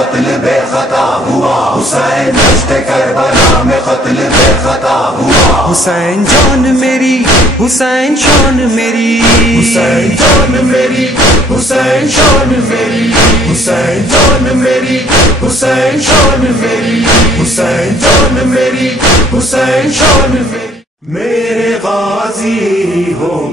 قتل بے خطا ہوا۔ حسین دشت کربلا میں قتل بے خطا ہوا۔ حسین جان میری حسین شان میری۔ حسین جان میری حسین شان میری۔ حسین جان میری حسین شان میری۔ حسین جان میری حسین شان میری۔ میرے غازی ہو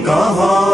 کہاں؟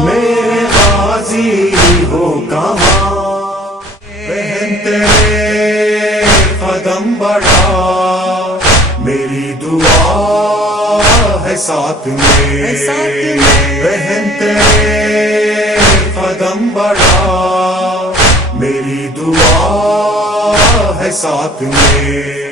میرے غازی ہو کہاں؟ بہن تیرے قدم بڑھا۔ میری دعا ہے ساتھ میں۔ بہن تیرے قدم بڑھا۔ میری دعا ہے ساتھ میں۔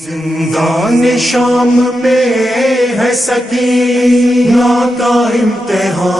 زندان شام میں ہے سکینہ کا امتحان۔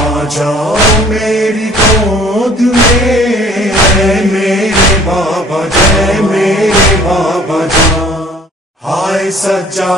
آ جاؤ میری گود میں اے میرے بابا جے میرے بابا جان۔ ہائے سجا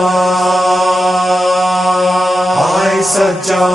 ہائے سجا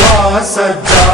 ہوا سجا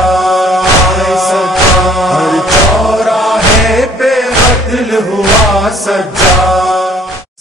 ہائے سجا ہر چوراہے پہ قتل ہوا سجا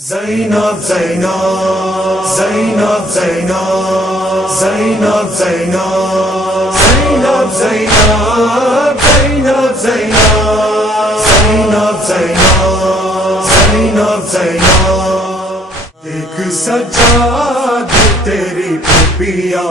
زینب زینب زینب زینب زینب زینب زینب زینب زینب زینب زینب زینب زینب زینب ایک سجاد تیری پھپیا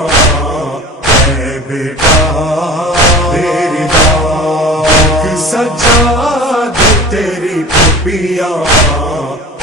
ہے بیٹا تیری دا ایک سجاد تیری پھپیا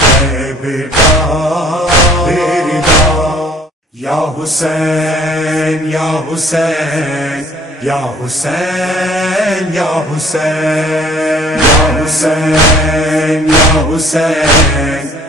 ہے بیٹا تیری دا یا حسین یا حسین یا حسین یا حسین یا حسین یا حسین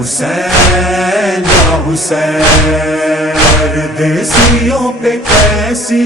حسین یا حسین دیسیوں پہ کیسی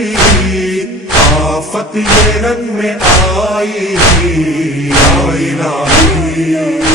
آفت یہ رن میں آئی آئی